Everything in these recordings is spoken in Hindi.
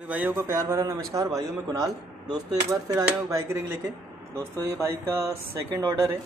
सभी भाइयों को प्यार भरा नमस्कार। भाइयों, में कुणाल। दोस्तों एक बार फिर आया हूँ बाइक रिंग लेके। दोस्तों, ये बाइक का सेकंड ऑर्डर है।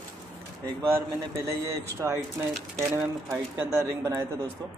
एक बार मैंने पहले ये एक्स्ट्रा हाइट में टेन एम हाइट के अंदर रिंग बनाए थे दोस्तों।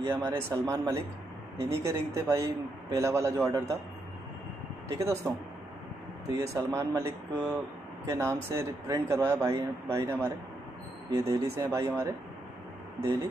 ये हमारे सलमान मलिक। इन्हीं के रिंग थे भाई, पहला वाला जो ऑर्डर था। ठीक है दोस्तों? तो ये सलमान मलिक के नाम से प्रिंट करवाया भाई भाई ने हमारे। ये दिल्ली से हैं भाई हमारे। दिल्ली।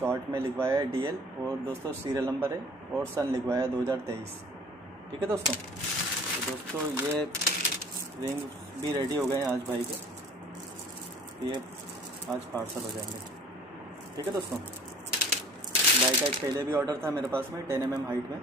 शॉर्ट में लिखवाया है डीएल और दोस्तों सीरियल नंबर है और सन लिखवाया है 2023 ठीक है दोस्तों? तो दोस्तों ये रिंग भी रेडी हो गए हैं आज भाई के। तो ये आज पार्सल हो जाएँगे। ठीक है दोस्तों? भाई का एक पहले भी ऑर्डर था मेरे पास में टेन एम एम हाइट में।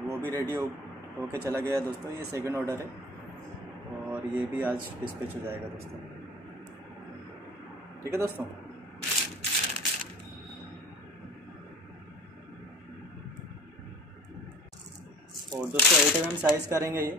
वो भी रेडी हो, होके चला गया दोस्तों। ये सेकंड ऑर्डर है। और ये भी आज डिस्पैच हो जाएगा दोस्तों। ठीक है दोस्तों? और दोस्तों एट एम साइज़ करेंगे ये।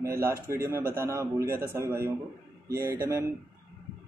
मैं लास्ट वीडियो में बताना भूल गया था सभी भाइयों को। ये एट एम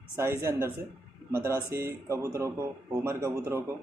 साइज़ है अंदर से। मद्रासी कबूतरों को, होमर कबूतरों को,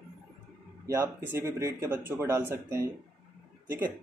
या आप किसी भी ब्रीड के बच्चों को डाल सकते हैं ये। ठीक है?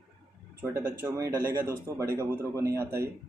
छोटे बच्चों में ही डलेगा दोस्तों, बड़े कबूतरों को नहीं आता ये।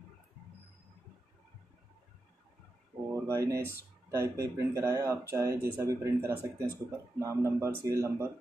और भाई ने इस टाइप का ही प्रिंट कराया। आप चाहे जैसा भी प्रिंट करा सकते हैं इसके ऊपर। नाम नंबर सीरियल नंबर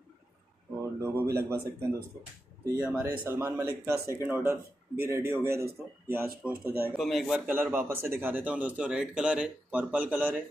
और लोगो भी लगवा सकते हैं दोस्तों। तो ये हमारे सलमान मलिक का सेकंड ऑर्डर भी रेडी हो गया दोस्तों। ये आज पोस्ट हो जाएगा। तो मैं एक बार कलर वापस से दिखा देता हूँ दोस्तों। रेड कलर है पर्पल कलर है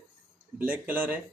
ब्लैक कलर है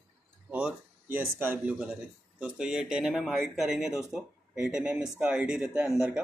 और ये स्काई ब्लू कलर है। दोस्तों, ये टेन एम एम हाइट का रहेंगे दोस्तों एट एम इसका आईडी रहता है अंदर का।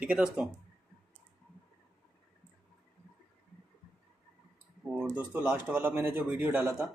ठीक है दोस्तों? और दोस्तों लास्ट वाला मैंने जो वीडियो डाला था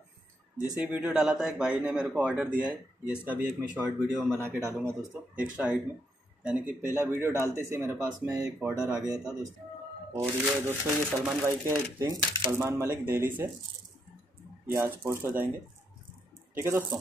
जिसे वीडियो डाला था, एक भाई ने मेरे को ऑर्डर दिया है। ये इसका भी एक मैं शॉर्ट वीडियो बना के डालूँगा दोस्तों एक्स्ट्रा हाइट में। यानी कि पहला वीडियो डालते से मेरे पास में एक ऑर्डर आ गया था दोस्तों। और ये दोस्तों, ये सलमान भाई के रिंग सलमान मलिक दिल्ली से। ये आज पोस्ट हो जाएँगे। ठीक है दोस्तों?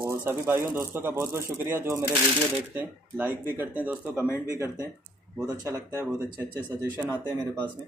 और सभी भाइयों, दोस्तों का बहुत बहुत शुक्रिया जो मेरे वीडियो देखते हैं। लाइक भी करते हैं दोस्तों कमेंट भी करते हैं। बहुत अच्छा लगता है, बहुत अच्छे अच्छे सजेशन आते हैं मेरे पास में।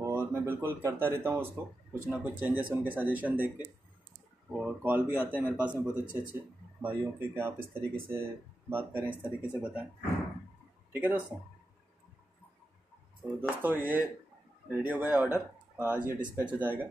और मैं बिल्कुल करता रहता हूँ उसको, कुछ ना कुछ चेंजेस उनके सजेशन देख के। और कॉल भी आते हैं मेरे पास में बहुत अच्छे अच्छे भाइयों के कि आप इस तरीके से बात करें, इस तरीके से बताएँ। ठीक है दोस्तों? तो दोस्तों ये रेडी हो गया ऑर्डर आज ये डिस्पैच हो जाएगा।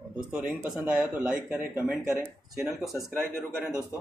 और दोस्तों रिंग पसंद आया तो लाइक करें कमेंट करें। चैनल को सब्सक्राइब ज़रूर करें दोस्तों,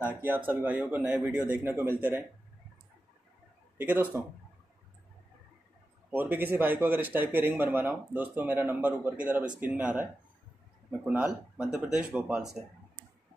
ताकि आप सभी भाइयों को नए वीडियो देखने को मिलते रहें। ठीक है दोस्तों? और भी किसी भाई को अगर इस टाइप की रिंग बनवाना हो, दोस्तों मेरा नंबर ऊपर की तरफ़ स्क्रीन में आ रहा है। मैं कुणाल, मध्य प्रदेश, भोपाल से।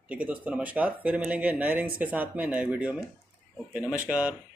ठीक है दोस्तों, नमस्कार। फिर मिलेंगे नए रिंग्स के साथ में, नए वीडियो में। ओके नमस्कार।